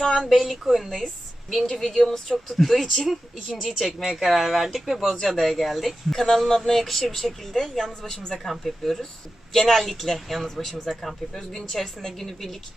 Şu an Beylikkoyun'dayız. Birinci videomuz çok tuttuğu için ikinciyi çekmeye karar verdik ve Bozcaada'ya geldik. Kanalın adına yakışır bir şekilde yalnız başımıza kamp yapıyoruz. Genellikle yalnız başımıza kamp yapıyoruz. Gün içerisinde günübirlik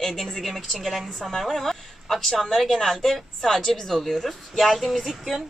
e, denize girmek için gelen insanlar var ama akşamlara genelde sadece biz oluyoruz. Geldiğimiz ilk gün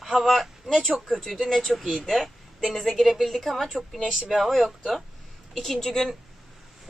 hava ne çok kötüydü ne çok iyiydi. Denize girebildik ama çok güneşli bir hava yoktu. İkinci gün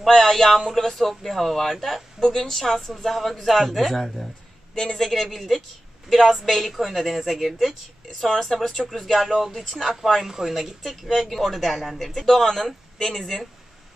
bayağı yağmurlu ve soğuk bir hava vardı. Bugün şansımıza hava güzeldi. Güzeldi evet. Denize girebildik. Biraz Beylikkoyun'da denize girdik. Sonrasında burası çok rüzgarlı olduğu için akvaryum koyuna gittik ve gün orada değerlendirdik. Doğanın, denizin,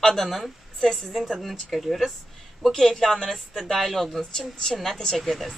adanın, sessizliğin tadını çıkarıyoruz. Bu keyifli anlara siz de dahil olduğunuz için şimdiden teşekkür ederiz.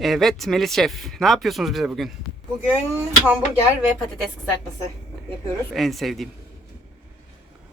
Evet Melis Şef, ne yapıyorsunuz bize bugün? Bugün hamburger ve patates kızartması yapıyoruz. En sevdiğim.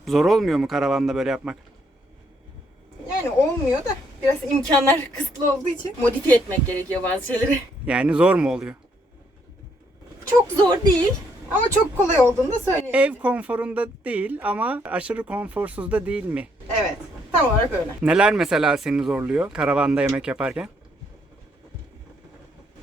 Zor olmuyor mu karavanda böyle yapmak? Yani olmuyor da biraz imkanlar kısıtlı olduğu için modifiye etmek gerekiyor bazı şeyleri. Yani zor mu oluyor? Çok zor değil ama çok kolay olduğunu da söyleyeyim. Ev konforunda değil ama aşırı konforsuz da değil mi? Evet, tam olarak öyle. Neler mesela seni zorluyor karavanda yemek yaparken?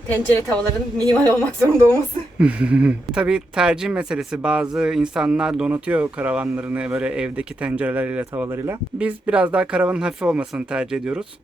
Tencere tavaların minimal olmak zorunda olması. Tabii tercih meselesi. Bazı insanlar donatıyor karavanlarını böyle evdeki tencereleriyle, tavalarıyla. Biz biraz daha karavanın hafif olmasını tercih ediyoruz.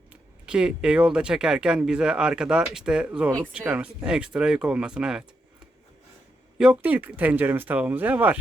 Ki e, yolda çekerken bize arkada işte zorluk Ekstra çıkarmasın. yük. Ekstra yük olmasın evet. Yok değil tenceremiz tavamız ya var.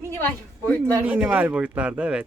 Minimal boyutlarda. Minimal değil. boyutlarda evet.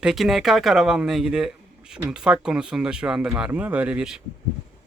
Peki NK karavanla ilgili şu mutfak konusunda şu anda var mı böyle bir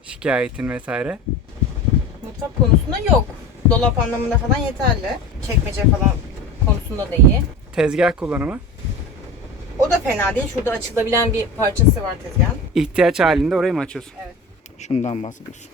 şikayetin vesaire? Mutfak konusunda yok. Dolap anlamında falan yeterli. Çekmece falan konusunda da iyi. Tezgah kullanımı? O da fena değil. Şurada açılabilen bir parçası var tezgahın. İhtiyaç halinde orayı mı açıyorsun? Evet. Şundan bahsediyorsun.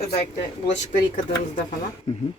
Özellikle bulaşıkları yıkadığımızda falan. Hı hı.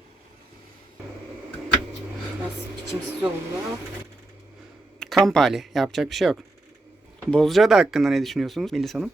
Biraz biçimsiz oluyor ama. Kamp hali. Yapacak bir şey yok. Bozcaada hakkında ne düşünüyorsunuz Melis Hanım?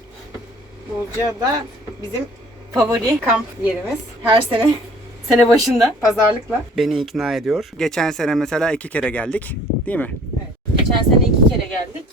Bozcaada bizim favori kamp yerimiz. Her sene sene başında pazarlıkla. Beni ikna ediyor. Geçen sene mesela iki kere geldik. Değil mi? Evet. Geçen sene iki kere geldik.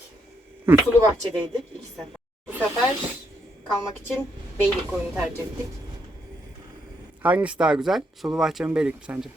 Sulu Bahçe'deydik iki sefer. Bu sefer kalmak için Beylikkoyun'u tercih ettik. Hangisi daha güzel? Sulu Bahçe mi Beylik mi sence?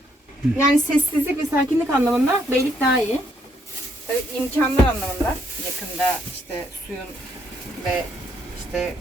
Yani sessizlik ve sakinlik anlamında Beylik daha iyi. Tabii imkanlar anlamında yakında işte suyun ve işte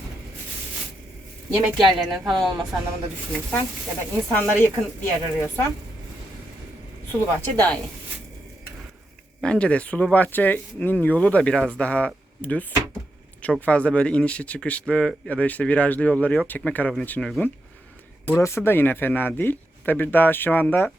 yemek yerlerinin falan olması anlamında düşünürsen ya da insanlara yakın bir yer arıyorsan Sulu Bahçe daha iyi. Bence de Sulu Bahçe'nin yolu da biraz daha düz. Çok fazla böyle inişli çıkışlı ya da işte virajlı yolları yok. Çekme karavan için uygun. Burası da yine fena değil. Tabii daha şu anda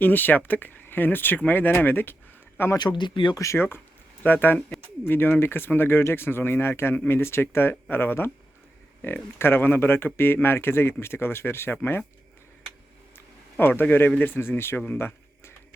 iniş yaptık. Henüz çıkmayı denemedik. Ama çok dik bir yokuşu yok. Zaten videonun bir kısmında göreceksiniz onu inerken Melis çekti arabadan. Ee, Karavanı bırakıp bir merkeze gitmiştik alışveriş yapmaya. Orada görebilirsiniz iniş yolunda.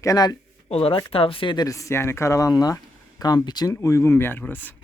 Genel olarak tavsiye ederiz. Yani karavanla kamp için uygun bir yer burası.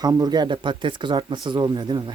Hamburgerde patates kızartmasız olmuyor değil mi be?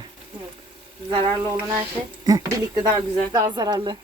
Zararlı olan her şey birlikte daha güzel, daha zararlı.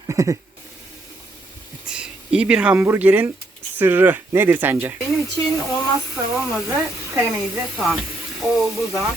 İyi bir hamburgerin sırrı nedir sence? Benim için olmazsa olmazı karamelize soğan. O olduğu zaman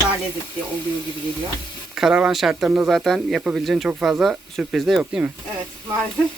daha lezzetli oluyor gibi geliyor. Karavan şartlarında zaten yapabileceğin çok fazla sürpriz de yok değil mi? Evet maalesef.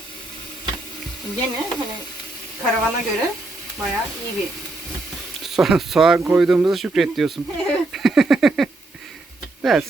Gene hani karavana göre bayağı iyi bir so soğan koyduğumuza şükret diyorsun. evet. evet.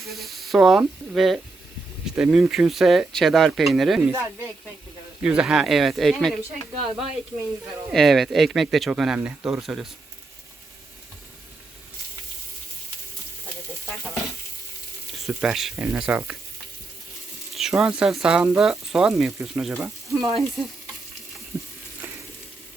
Soğan ve işte mümkünse cheddar peyniri. Güzel bir ekmek bile. Güzel ha evet ekmek. En önemli şey galiba ekmeğin güzel olması. Evet ekmek de çok önemli. Doğru söylüyorsun. Süper. Eline sağlık. Şu an sen sahanda soğan mı yapıyorsun acaba? Maalesef.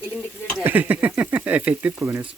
Elimdekileri de Efektif kullanıyorsun.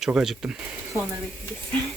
Çok acıktım. Sonları bekleyeceğiz.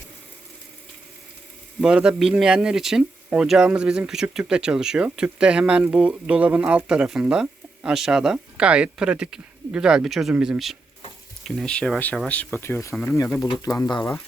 Bu arada bilmeyenler için ocağımız bizim küçük tüple çalışıyor. Tüpte hemen bu dolabın alt tarafında aşağıda. Gayet pratik, güzel bir çözüm bizim için. Güneş yavaş yavaş batıyor sanırım ya da bulutlandı hava.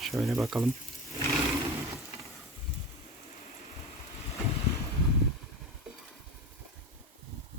Şöyle bakalım.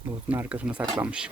Bulutun arkasına saklanmış.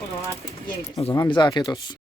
O zaman yiyebiliriz. O zaman bize afiyet olsun.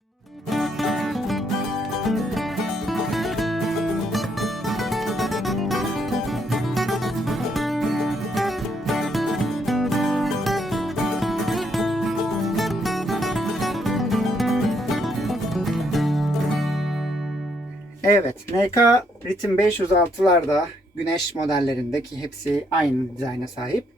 Evet, NK Ritim 506'larda güneş modellerindeki hepsi aynı dizayna sahip.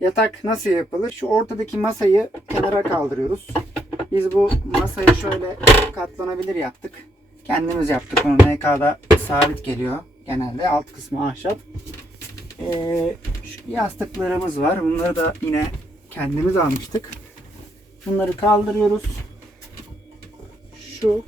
Yatak nasıl yapılır? Şu ortadaki masayı kenara kaldırıyoruz. Biz bu masayı şöyle katlanabilir yaptık. Kendimiz yaptık onu. NK'da sabit geliyor genelde. Alt kısmı ahşap. Ee, şu yastıklarımız var. Bunları da yine kendimiz almıştık. Bunları kaldırıyoruz. Şu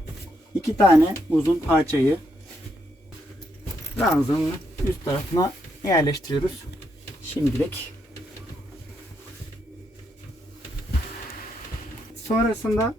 iki tane uzun parçayı ranzanın üst tarafına yerleştiriyoruz. Şimdilik Sonrasında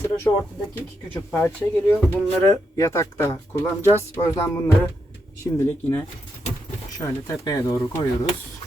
sıra şu ortadaki iki küçük parçaya geliyor. Bunları yatakta kullanacağız. O yüzden bunları şimdilik yine şöyle tepeye doğru koyuyoruz.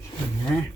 Şöyle.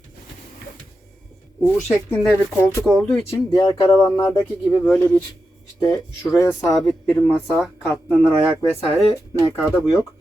U şeklinde bir koltuk olduğu için diğer karavanlardaki gibi böyle bir işte şuraya sabit bir masa, katlanır ayak vesaire NK'da bu yok.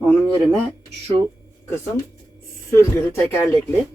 Onun yerine şu kısım sürgülü tekerlekli.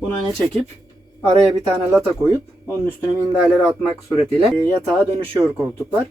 Bunu öne çekip araya bir tane lata koyup onun üstüne minderleri atmak suretiyle e, yatağa dönüşüyor koltuklar.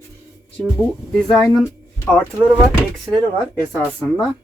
Şimdi bu dizaynın artıları var, eksileri var esasında.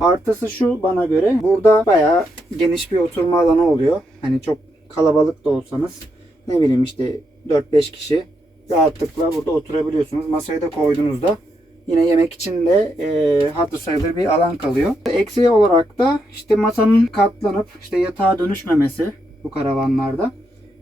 Artısı şu bana göre. Burada bayağı geniş bir oturma alanı oluyor. Hani çok kalabalık da olsanız ne bileyim işte 4-5 kişi rahatlıkla burada oturabiliyorsunuz. Masayı da koyduğunuzda yine yemek için de e, hatır sayılır bir alan kalıyor. Eksiği olarak da işte masanın katlanıp işte yatağa dönüşmemesi bu karavanlarda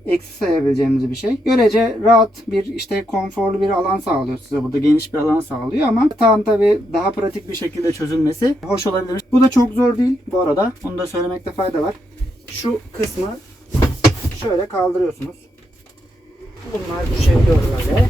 eksi sayabileceğimiz bir şey. Görece rahat bir işte konforlu bir alan sağlıyor size burada geniş bir alan sağlıyor ama tam tabi daha pratik bir şekilde çözülmesi hoş olabilir. Bu da çok zor değil bu arada. Onu da söylemekte fayda var. Şu kısmı şöyle kaldırıyorsunuz. Bunlar düşebiliyor böyle.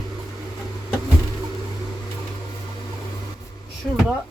Şurada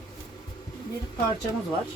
bir parçamız var.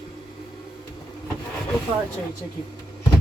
Bu parçayı çekip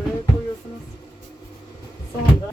şuraya koyuyorsunuz. Sonra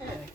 evet.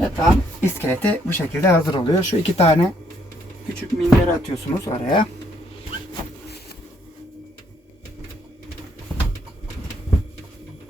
Yatağın iskeleti bu şekilde hazır oluyor. Şu iki tane küçük minderi atıyorsunuz araya.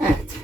Evet.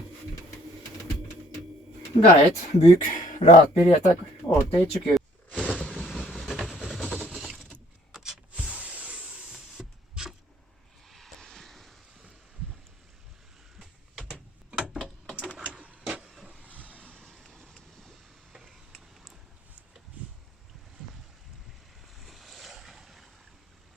Gayet büyük, rahat bir yatak ortaya çıkıyor.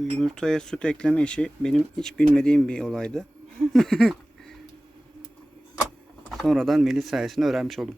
Bu yumurtaya süt ekleme işi benim hiç bilmediğim bir olaydı. Sonradan Melih sayesinde öğrenmiş oldum.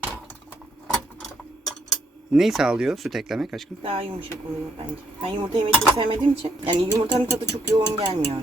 Neyi sağlıyor süt eklemek aşkım? Daha yumuşak oluyor bence. Ben yumurta yemeyi çok sevmediğim için. Yani yumurtanın tadı çok yoğun gelmiyor.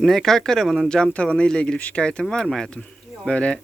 NK karavanın cam tavanı ile ilgili bir şikayetin var mı hayatım? Yok. Böyle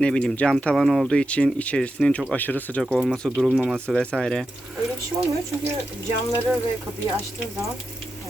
ne bileyim cam tavan olduğu için içerisinin çok aşırı sıcak olması, durulmaması vesaire. Öyle bir şey olmuyor çünkü camları ve kapıyı açtığın zaman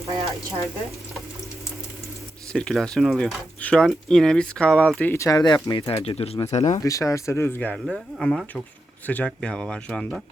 bayağı içeride sirkülasyon oluyor. Şu an yine biz kahvaltıyı içeride yapmayı tercih ediyoruz mesela. Dışarısı rüzgarlı ama çok sıcak bir hava var şu anda.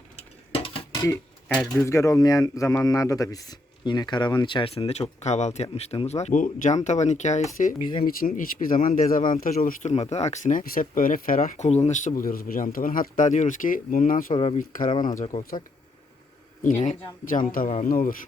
Ki eğer rüzgar olmayan zamanlarda da biz yine karavan içerisinde çok kahvaltı yapmışlığımız var. Bu cam tavan hikayesi bizim için hiçbir zaman dezavantaj oluşturmadı. Aksine biz hep böyle ferah kullanışlı buluyoruz bu cam tavanı. Hatta diyoruz ki bundan sonra bir karavan alacak olsak yine Yine cam cam tavan. tavanlı olur.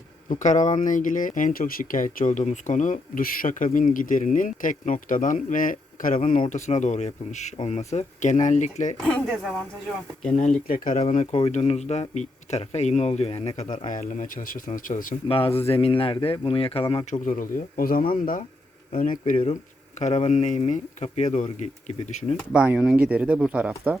Bu karavanla ilgili en çok şikayetçi olduğumuz konu duşakabin giderinin tek noktadan ve karavanın ortasına doğru yapılmış olması. Genellikle dezavantajı o. genellikle karavana koyduğunuzda bir, bir tarafa eğimli oluyor. Yani ne kadar ayarlamaya çalışırsanız çalışın. Bazı zeminlerde bunu yakalamak çok zor oluyor. O zaman da örnek veriyorum karavanın eğimi kapıya doğru gi- gibi düşünün. Banyonun gideri de bu tarafta.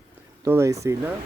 Dolayısıyla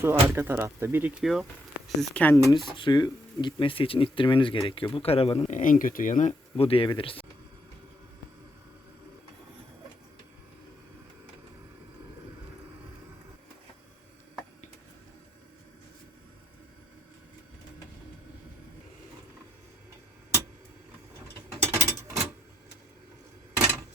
su arka tarafta birikiyor. Siz kendiniz suyu gitmesi için ittirmeniz gerekiyor. Bu karavanın en kötü yanı bu diyebiliriz.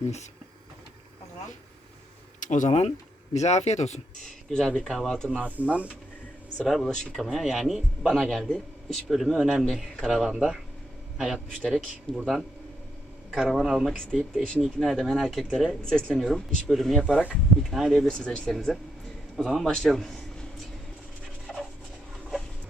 Mis. O zaman O zaman bize afiyet olsun. Güzel bir kahvaltının ardından sıra bulaşık yıkamaya yani bana geldi. İş bölümü önemli karavanda. Hayat müşterek. Buradan karavan almak isteyip de eşini ikna edemeyen erkeklere sesleniyorum. İş bölümü yaparak ikna edebilirsiniz eşlerinizi. O zaman başlayalım.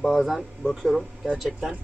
Bazen bakıyorum gerçekten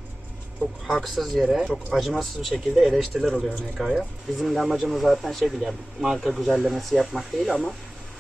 çok haksız yere, çok acımasız bir şekilde eleştiriler oluyor NK'ya. Bizim amacımız zaten şey değil yani marka güzellemesi yapmak değil ama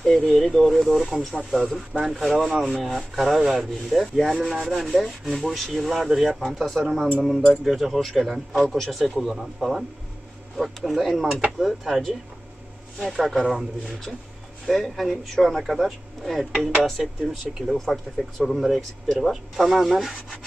eğri eğri doğruya doğru konuşmak lazım. Ben karavan almaya karar verdiğimde yerlilerden de hani bu işi yıllardır yapan, tasarım anlamında göze hoş gelen, alko şase kullanan falan baktığımda en mantıklı tercih NK karavandı bizim için. Ve hani şu ana kadar evet benim bahsettiğimiz şekilde ufak tefek sorunları eksikleri var. Tamamen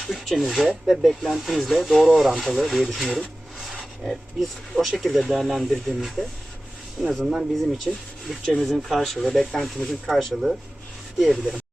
bütçenizle ve beklentinizle doğru orantılı diye düşünüyorum. Evet, biz o şekilde değerlendirdiğimizde en azından bizim için bütçemizin karşılığı, beklentimizin karşılığı diyebilirim.